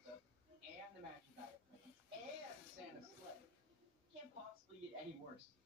Santa and the Magic Item and the Santa's sleigh. Can't possibly get any worse.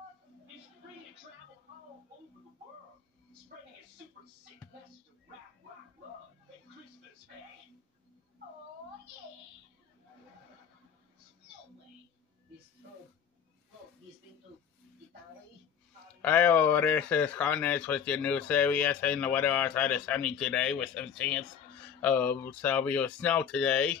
Hello, this is Connors with your news area saying the weather outside is sunny today with some chance of severe snow today.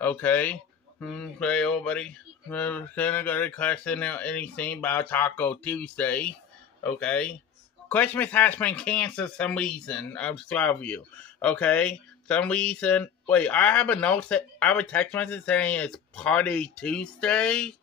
Okay. Hey, everybody. We're gonna go to question anything about Taco Tuesday. Okay. Christmas has been canceled some reason. I'm sorry you. Okay. Some reason. Wait, I have a note. That, I have a text message saying it's Party Tuesday.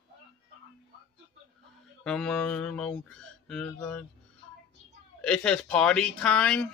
It says party time.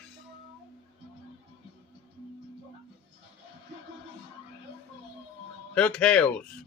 Who cares?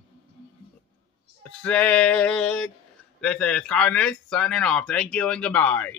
Sick. This is Connors signing off. Thank you and goodbye.